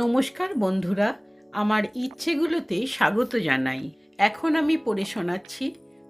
নমস্কার বন্ধুরা, আমার ইচ্ছেগুলোতে স্বাগত জানাই। এখন আমি পড়ে শোনাচ্ছি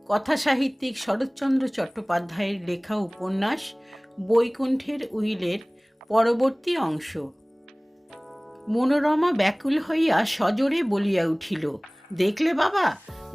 কথা সাহিত্যিক শরৎচন্দ্র চট্টোপাধ্যায়ের লেখা উপন্যাস বৈকুণ্ঠের উইলের পরবর্তী অংশ। মনোরমা ব্যাকুল হইয়া সজোরে বলিয়া উঠিল, দেখলে বাবা,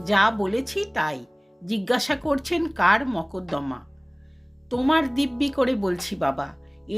যা বলেছি তাই। জিজ্ঞাসা করছেন কার মকদ্দমা? তোমার দিব্যি করে বলছি বাবা,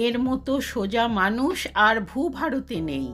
এর মতো সোজা মানুষ আর ভূভারতে নেই।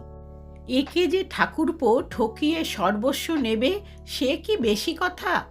একে যে ঠাকুরপো ঠকিয়ে সর্বস্ব নেবে, সে কি বেশি কথা?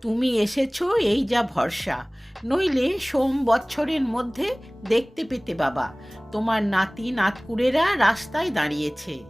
তুমি এসেছ, এই যা ভরসা। নইলে সোম বৎসরের মধ্যে দেখতে পেতে বাবা। তোমার নাতি নাতকুড়েরা রাস্তায় দাঁড়িয়েছে।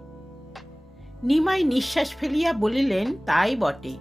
নিমাই নিঃশ্বাস ফেলিয়া বলিলেন, তাই বটে।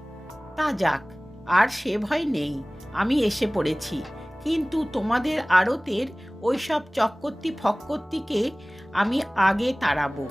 তা যাক, আর সে ভয় নেই। আমি এসে পড়েছি। কিন্তু তোমাদের আড়তের ওইসব চক্কর্তি ফক্কর্তিকে আমি আগে তাড়াবো।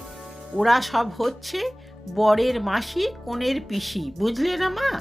ওরা সব হচ্ছে বরের মাসি কোণের পিসি। বুঝলে না মা?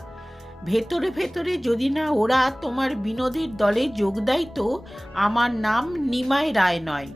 ভেতরে ভেতরে যদি না ওরা তোমার বিনোদের দলে যোগ দেয় তো আমার নাম নিমাই রায় নয়।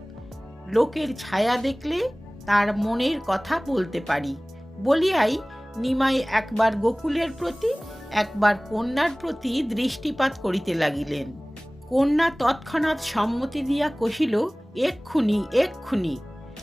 লোকের ছায়া দেখলে তার মনের কথা বলতে পারি। বলিয়াই নিমাই একবার গোকুলের প্রতি, একবার কন্যার প্রতি দৃষ্টিপাত করিতে লাগিলেন। কন্যা তৎক্ষণাৎ সম্মতি দিয়া কহিল এক্ষুনি এক্ষুনি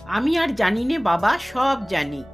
আমি আর জানি নে বাবা, সব জানি।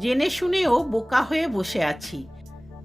জেনে শুনেও বোকা হয়ে বসে আছি।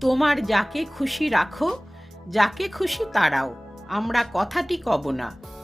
তোমার যাকে খুশি রাখো, যাকে খুশি তারাও আমরা কথাটি কব না।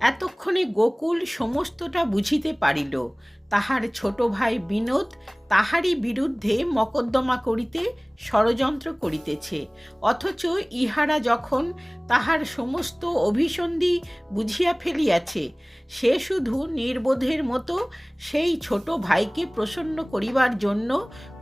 এতক্ষণে গোকুল সমস্তটা বুঝিতে পারিল। তাহার ছোট ভাই বিনোদ তাহারই বিরুদ্ধে মকদ্দমা করিতে ষড়যন্ত্র করিতেছে। অথচ ইহারা যখন তাহার সমস্ত অভিসন্ধি বুঝিয়া ফেলিয়াছে, সে শুধু নির্বোধের মতো সেই ছোট ভাইকে প্রসন্ন করিবার জন্য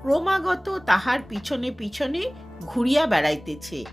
ক্রমাগত তাহার পিছনে পিছনে ঘুরিয়া বেড়াইতেছে।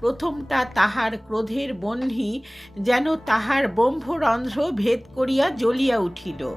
প্রথমটা তাহার ক্রোধের বহ্নি যেন তাহার ব্রহ্মরন্ধ্র ভেদ করিয়া জ্বলিয়া উঠিল।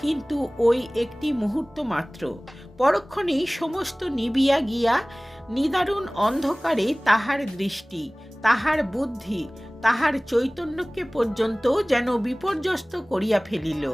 কিন্তু ওই একটি মুহূর্ত মাত্র। পরক্ষণেই সমস্ত নিবিয়া গিয়া নিদারুণ অন্ধকারে তাহার দৃষ্টি, তাহার বুদ্ধি, তাহার চৈতন্যকে পর্যন্ত যেন বিপর্যস্ত করিয়া ফেলিল।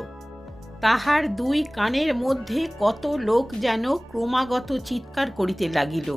তাহার দুই কানের মধ্যে কত লোক যেন ক্রমাগত চিৎকার করিতে লাগিল।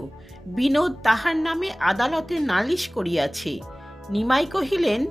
বিনোদ তাহার নামে আদালতে নালিশ করিয়াছে। নিমাই কহিলেন,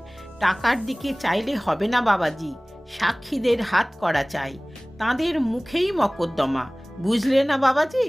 টাকার দিকে চাইলে হবে না বাবাজি, সাক্ষীদের হাত করা চাই, তাদের মুখেই মকদ্দমা, বুঝলে না বাবাজি?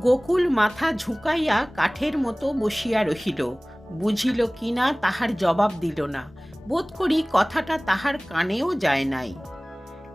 গোকুল মাথা ঝুঁকাইয়া কাঠের মতো বসিয়া রহিল। বুঝিল কিনা তাহার জবাব দিল না। বোধ করি কথাটা তাহার কানেও যায় নাই।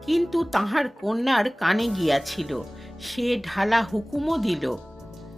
কিন্তু তাহার কন্যার কানে গিয়াছিল। সে ঢালা হুকুমও দিল।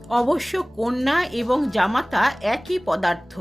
অবশ্য কন্যা এবং জামাতা একই পদার্থ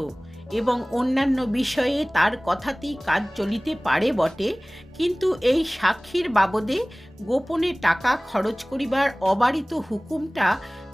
এবং অন্যান্য বিষয়ে তার কথাতেই কাজ চলিতে পারে বটে, কিন্তু এই সাক্ষীর বাবদে গোপনে টাকা খরচ করিবার অবারিত হুকুমটা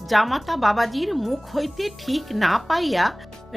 জামাতা বাবাজির মুখ হইতে ঠিক না পাইয়া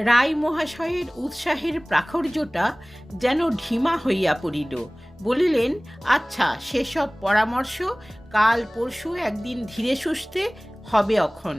রায় মহাশয়ের উৎসাহের প্রাখর্যটা যেন ঢিমা হইয়া পড়িল। বলিলেন আচ্ছা সেসব পরামর্শ কাল পরশু একদিন ধীরে সুস্থে হবে অখন।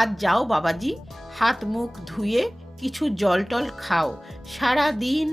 আজ যাও বাবাজি, হাত মুখ ধুয়ে কিছু জল টল খাও। সারা দিন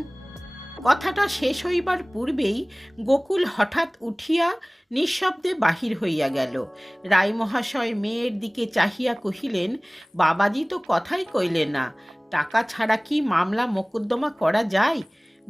কথাটা শেষ হইবার পূর্বেই গোকুল হঠাৎ উঠিয়া নিঃশব্দে বাহির হইয়া গেল। রায়মহাশয় মেয়ের দিকে চাহিয়া কহিলেন, বাবাজি তো কথাই কইলেন না, টাকা ছাড়া কি মামলা মোকদ্দমা করা যায়?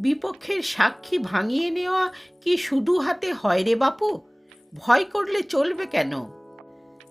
বিপক্ষের সাক্ষী ভাঙিয়ে নেওয়া কি শুধু হাতে হয় রে বাপু? ভয় করলে চলবে কেন?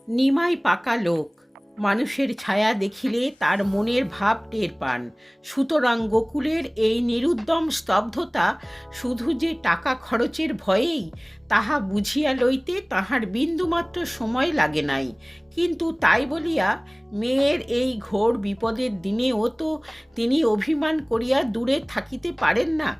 নিমাই পাকা লোক। মানুষের ছায়া দেখিলে তার মনের ভাব টের পান। সুতরাং গোকুলের এই নিরুদ্যম স্তব্ধতা শুধু যে টাকা খরচের ভয়েই, তাহা বুঝিয়া লইতে তাহার বিন্দুমাত্র সময় লাগে নাই। কিন্তু তাই বলিয়া মেয়ের এই ঘোর বিপদের দিনেও তো তিনি অভিমান করিয়া দূরে থাকিতে পারেন না।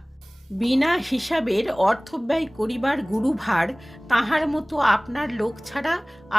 বিনা হিসাবের অর্থব্যয় করিবার গুরুভার তাহার মতো আপনার লোক ছাড়া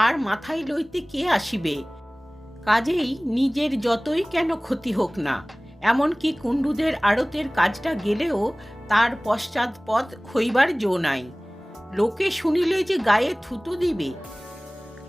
আর মাথায় লইতে কে আসিবে? কাজেই নিজের যতই কেন ক্ষতি হোক না, এমনকি কুণ্ডুদের আড়তের কাজটা গেলেও তার পশ্চাৎপদ হইবার জো নাই। লোকে শুনিলে যে গায়ে থুতু দিবে।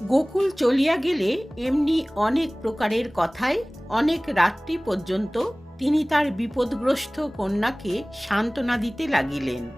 গোকুল চলিয়া গেলে এমনি অনেক প্রকারের কথায় অনেক রাত্রি পর্যন্ত তিনি তার বিপদগ্রস্ত কন্যাকে সান্ত্বনা দিতে লাগিলেন।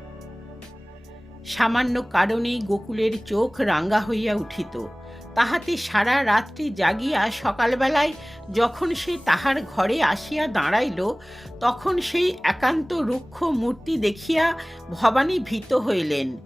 সামান্য কারণেই গোকুলের চোখ রাঙ্গা হইয়া উঠিত। তাহাতে সারা রাত্রি জাগিয়া সকালবেলায় যখন সে তাহার ঘরে আসিয়া দাঁড়াইল, তখন সেই একান্ত রুক্ষ মূর্তি দেখিয়া ভবানী ভীত হইলেন।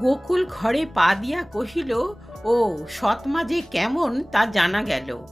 গোকুল ঘরে পা দিয়া কহিল ও, সৎমা যে কেমন তা জানা গেল।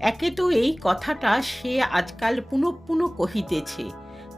একে তো এই কথাটা সে আজকাল পুনঃ পুনঃ কহিতেছে।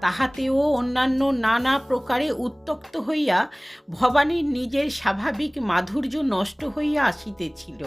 তাহাতেও অন্যান্য নানা প্রকারে উত্তক্ত হইয়া ভবানীর নিজের স্বাভাবিক মাধুর্য নষ্ট হইয়া আসিতেছিল।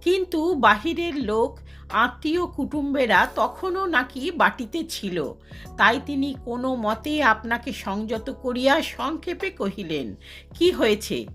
কিন্তু বাহিরের লোক, আত্মীয় কুটুম্বেরা তখনও নাকি বাটিতে ছিল। তাই তিনি কোনো মতে আপনাকে সংযত করিয়া সংক্ষেপে কহিলেন, কি হয়েছে?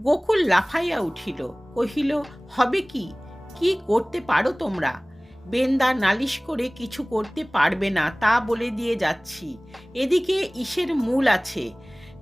গোকুল লাফাইয়া উঠিল, কহিল, হবে কি? কি করতে পারো তোমরা? বেন্দা নালিশ করে কিছু করতে পারবে না, তা বলে দিয়ে যাচ্ছি। এদিকে ইসের মূল আছে,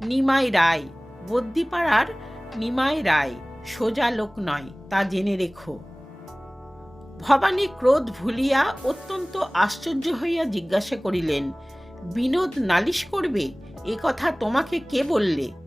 নিমাই রায়। বদ্যিপাড়ার নিমাই রায়, সোজা লোক নয়, তা জেনে রেখো। ভবানী ক্রোধ ভুলিয়া অত্যন্ত আশ্চর্য হইয়া জিজ্ঞাসা করিলেন, বিনোদ নালিশ করবে? এ কথা তোমাকে কে বললে?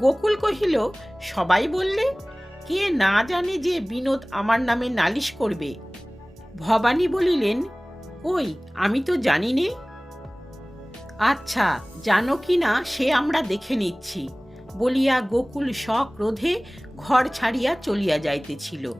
গোকুল কহিল, সবাই বললে, কে না জানে যে বিনোদ আমার নামে নালিশ করবে? ভবানী বলিলেন, কই, আমি তো জানি নে। আচ্ছা জানো কি না, সে আমরা দেখে নিচ্ছি। বলিয়া গোকুল সক্রোধে ঘর ছাড়িয়া চলিয়া যাইতেছিল।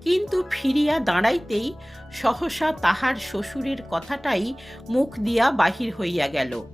কিন্তু ফিরিয়া দাঁড়াইতেই সহসা তাহার শ্বশুরের কথাটাই মুখ দিয়া বাহির হইয়া গেল।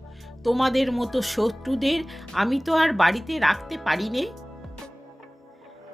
তোমাদের মতো শত্রুদের আমি তো আর বাড়িতে রাখতে পারি নে।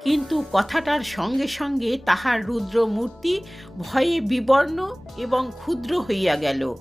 কিন্তু কথাটার সঙ্গে সঙ্গে তাহার রুদ্র মূর্তি ভয়ে বিবর্ণ এবং ক্ষুদ্র হইয়া গেল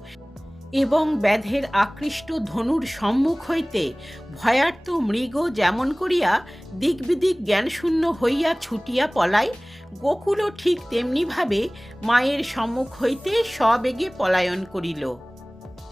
এবং ব্যাধের আকৃষ্ট ধনুর সম্মুখ হইতে ভয়ার্ত মৃগ যেমন করিয়া দিকবিদিক জ্ঞানশূন্য হইয়া ছুটিয়া পলায়, গোকুলও ঠিক তেমনিভাবে মায়ের সম্মুখ হইতে সবেগে পলায়ন করিল।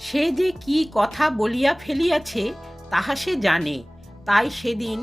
সে যে কি কথা বলিয়া ফেলিয়াছে, তাহা সে জানে। তাই সেদিন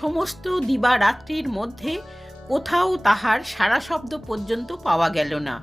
সমস্ত দিবারাত্রির মধ্যে কোথাও তাহার সারা শব্দ পর্যন্ত পাওয়া গেল না।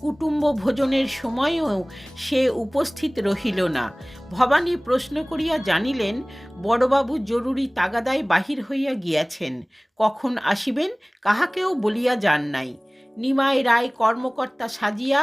কুটুম্ব ভোজনের সময়ও সে উপস্থিত রহিল না। ভবানী প্রশ্ন করিয়া জানিলেন, বড়বাবু জরুরি তাগাদায় বাহির হইয়া গিয়াছেন। কখন আসিবেন, কাহাকেও বলিয়া যান নাই। নিমাই রায় কর্মকর্তা সাজিয়া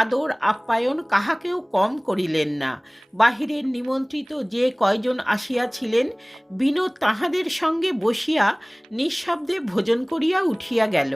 আদর আপ্যায়ন কাহাকেও কম করিলেন না। বাহিরের নিমন্ত্রিত যে কয়জন আসিয়াছিলেন বিনোদ তাহাদের সঙ্গে বসিয়া নিঃশব্দে ভোজন করিয়া উঠিয়া গেল।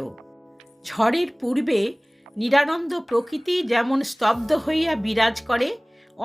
ঝড়ের পূর্বে নিরানন্দ প্রকৃতি যেমন স্তব্ধ হইয়া বিরাজ করে,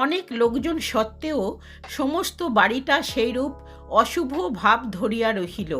অনেক লোকজন সত্ত্বেও সমস্ত বাড়িটা সেইরূপ অশুভ ভাব ধরিয়া রহিল।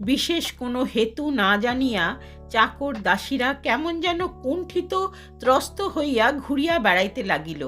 বিশেষ কোনো হেতু না জানিয়া চাকর দাসীরা কেমন যেন কুণ্ঠিত, ত্রস্ত হইয়া ঘুরিয়া বেড়াইতে লাগিল।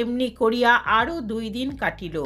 এমনি করিয়া আরও দুই দিন কাটিল।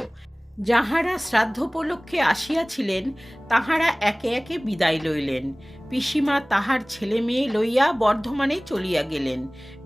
যাহারা শ্রাদ্ধোপলক্ষে আসিয়াছিলেন, তাহারা একে একে বিদায় লইলেন। পিসিমা তাহার ছেলে মেয়ে লইয়া বর্ধমানে চলিয়া গেলেন।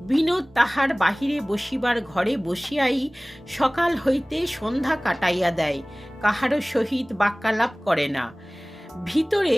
বিনোদ তাহার বাহিরে বসিবার ঘরে বসিয়াই সকাল হইতে সন্ধ্যা কাটাইয়া দেয়, কাহারও সহিত বাক্যালাপ করে না। ভিতরে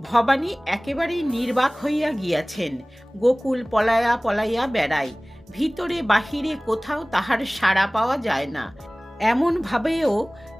ভবানী একেবারেই নির্বাক হইয়া গিয়াছেন। গোকুল পলায়া পলাইয়া বেড়ায়। ভিতরে বাহিরে কোথাও তাহার সাড়া পাওয়া যায় না। এমনভাবেও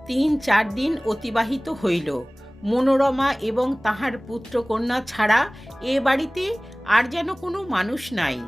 তিন চার দিন অতিবাহিত হইল। মনোরমা এবং তাহার পুত্রকন্যা ছাড়া এ বাড়িতে আর যেন কোনো মানুষ নাই।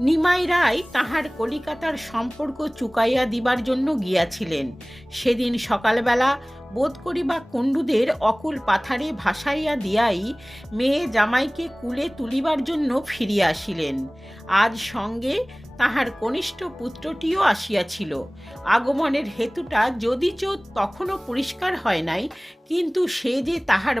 নিমাই রায় তাহার কলিকাতার সম্পর্ক চুকাইয়া দিবার জন্য গিয়াছিলেন। সেদিন সকালবেলা বোধ করিবা কুণ্ডুদের অকুল পাথারে ভাসাইয়া দিয়াই মেয়ে জামাইকে কুলে তুলিবার জন্য ফিরিয়া আসিলেন। আজ সঙ্গে তাহার কনিষ্ঠ পুত্রটিও আসিয়াছিল। আগমনের হেতুটা যদি যদিচ তখনও পরিষ্কার হয় নাই, কিন্তু সে যে তাহার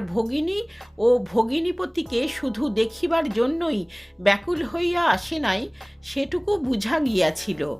ভগিনী ও ভগিনীপতিকে শুধু দেখিবার জন্যই ব্যাকুল হইয়া আসে নাই, সেটুকু বুঝা গিয়াছিল।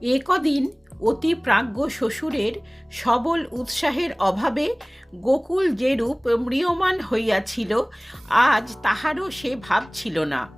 এ কদিন অতি প্রাজ্ঞ শ্বশুরের সবল উৎসাহের অভাবে গোকুল যেরূপ ম্রিয়মান হইয়াছিল, আজ তাহারও সে ভাব ছিল না।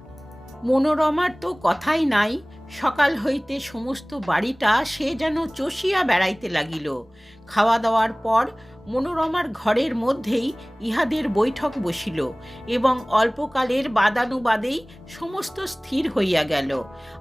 মনোরমার তো কথাই নাই, সকাল হইতে সমস্ত বাড়িটা সে যেন চষিয়া বেড়াইতে লাগিল। খাওয়া দাওয়ার পর মনোরমার ঘরের মধ্যেই ইহাদের বৈঠক বসিল এবং অল্পকালের বাদানুবাদেই সমস্ত স্থির হইয়া গেল।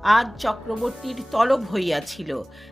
আজ চক্রবর্তীর তলব হইয়াছিল।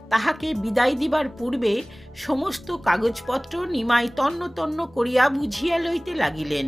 তাহাকে বিদায় দিবার পূর্বে সমস্ত কাগজপত্র নিমাই তন্ন তন্ন করিয়া বুঝিয়া লইতে লাগিলেন।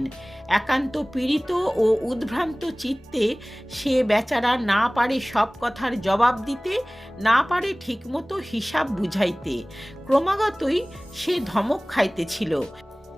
একান্ত পীড়িত ও উদ্ভ্রান্ত চিত্তে সে বেচারা না পারে সব কথার জবাব দিতে, না পারে ঠিকমতো হিসাব বুঝাইতে। ক্রমাগতই সে ধমক খাইতেছিল।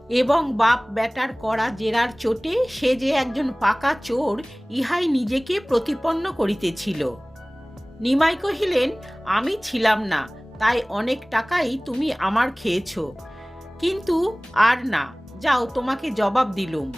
এবং বাপ বেটার করা জেরার চোটে সে যে একজন পাকা চোর, ইহাই নিজেকে প্রতিপন্ন করিতেছিল। নিমাই কহিলেন, আমি ছিলাম না, তাই অনেক টাকাই তুমি আমার খেয়েছ। কিন্তু আর না, যাও তোমাকে জবাব দিলুম।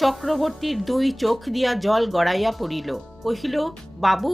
চক্রবর্তীর দুই চোখ দিয়া জল গড়াইয়া পড়িল। কহিল, বাবু,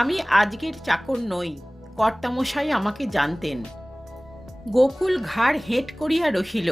আমি আজকের চাকর নই, কর্তামশাই আমাকে জানতেন গোকুল ঘাড় হেঁট করিয়া রহিল।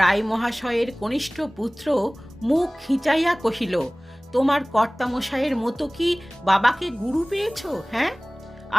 রায় মহাশয়ের কনিষ্ঠ পুত্র মুখ খিচাইয়া কহিল, তোমার কর্তামশাইয়ের মতো কি বাবাকে গুরু পেয়েছ হ্যাঁ?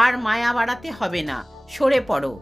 আর মায়া বাড়াতে হবে না, সরে পড়ো।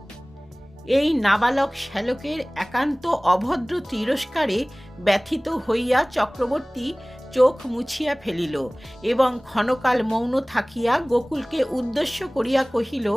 এই নাবালক শ্যালকের একান্ত অভদ্র তিরস্কারে ব্যথিত হইয়া চক্রবর্তী চোখ মুছিয়া ফেলিল এবং ক্ষণকাল মৌন থাকিয়া গোকুলকে উদ্দেশ্য করিয়া কহিল,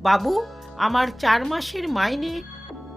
বাবু, আমার চার মাসের মাইনে।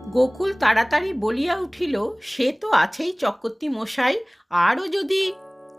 গোকুল তাড়াতাড়ি বলিয়া উঠিল, সে তো আছেই চক্রবর্তী মশাই, আরও যদি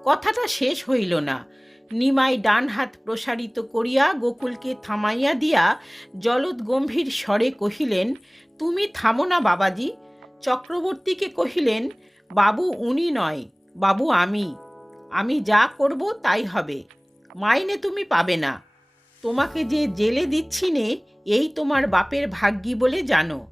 কথাটা শেষ হইল না নিমাই ডান হাত প্রসারিত করিয়া গোকুলকে থামাইয়া দিয়া জলদ গম্ভীর স্বরে কহিলেন, তুমি থামো না বাবাজি। চক্রবর্তীকে কহিলেন, বাবু উনি নয়, বাবু আমি। আমি যা করব তাই হবে। মাইনে তুমি পাবে না। তোমাকে যে জেলে দিচ্ছি নে, এই তোমার বাপের ভাগ্যি বলে জানো।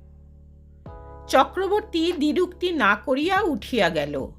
চক্রবর্তী দ্বিরুক্তি না করিয়া উঠিয়া গেল।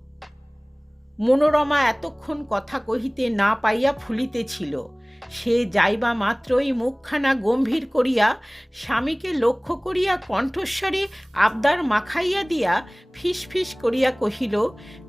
মনোরমা এতক্ষণ কথা কহিতে না পাইয়া ফুলিতেছিল। সে যাইবা মাত্রই মুখখানা গম্ভীর করিয়া স্বামীকে লক্ষ্য করিয়া কণ্ঠস্বরে আবদার মাখাইয়া দিয়া ফিস ফিস করিয়া কহিল,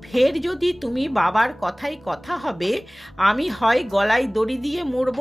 ফের যদি তুমি বাবার কথাই কথা হবে, আমি হয় গলায় দড়ি দিয়ে মরব,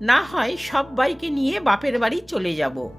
না হয় সব্বাইকে নিয়ে বাপের বাড়ি চলে যাব।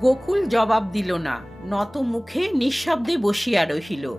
গোকুল জবাব দিল না, নত মুখে নিঃশব্দে বসিয়া রহিল।